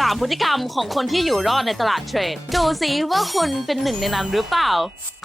3 พฤติกรรมของคนที่อยู่รอดในตลาดเทรด ดูซิว่าคุณเป็นหนึ่งในนั้นหรือเปล่า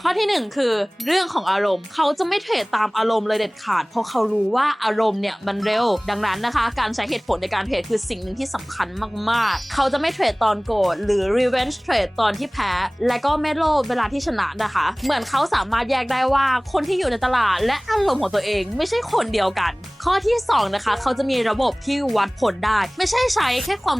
ข้อทีหนึ่1 คือเรื่องของอารมณ์ เขาจะไม่เทรดตามอารมณ์เลยเด็ดขาด เพราะเขารู้ว่าอารมณ์เนี่ยมันเร็ว ดังนั้นนะคะ การใช้เหตุผลในการเทรดคือสิ่งหนึ่งที่สำคัญมากๆ เขาจะไม่เทรดตอนโกรธหรือ revenge trade ตอนที่แพ้ และก็ไม่โลภเวลาที่ชนะนะคะ เหมือนเขาสามารถแยกได้ว่าคนที่อยู่ในตลาดและอารมณ์ของตัวเองไม่ใช่คนเดียวกัน ข้อที่ 2 นะคะ เขาจะมีระบบที่วัดผลได้ ไม่ใช่ใช้แค่ความ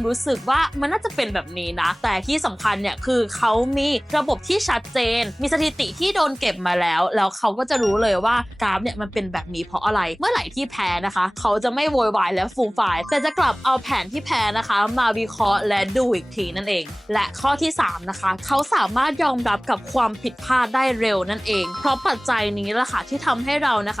รู้สึกว่ามันน่าจะเป็นแบบนี้นะ แต่ที่สำคัญเนี่ยคือเขามีระบบที่ชัดเจน มีสถิติที่โดนเก็บมาแล้ว แล้วเขาก็จะรู้เลยว่ากราฟเนี่ยมันเป็นแบบนี้เพราะอะไร เมื่อไหร่ที่แพ้นะคะ เขาจะไม่โวยวายและฟูมฟาย แต่จะกลับเอาแผนที่แพ้นะคะ มาวิเคราะห์และดูอีกทีนั่นเอง และข้อที่ 3 นะคะ เขาสามารถยอมรับกับความผิดพลาดได้เร็วนั่นเอง เพราะปัจจัยนี้แหละค่ะที่ทำให้เรานะค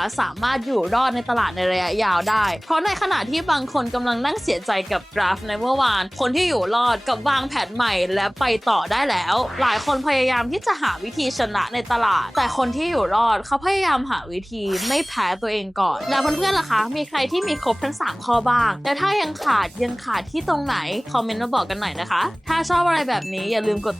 ะ สามารถอยู่รอดในตลาดในระยะยาวได้ เพราะในขณะที่บางคนกำลังนั่งเสียใจกับกราฟในเมื่อวาน คนที่อยู่รอดกับวางแผนใหม่และไปต่อได้แล้ว หลายคนพยายามที่จะหาวิธีชนะในตลาด แต่คนที่อยู่รอดเขาพยายามหาวิธีไม่แพ้ตัวเองก่อน แล้วเพื่อนๆล่ะคะ มีใครที่มีครบทั้ง 3 ข้อบ้าง แต่ถ้ายังขาดยังขาดที่ตรงไหน คอมเมนต์มาบอกกันหน่อยนะคะ ถ้าชอบอะไรแบบนี้อย่าลืมกด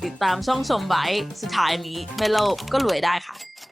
ติดตามช่องชมไว้ สุดท้ายนี้ไม่โลภก็รวยได้ค่ะ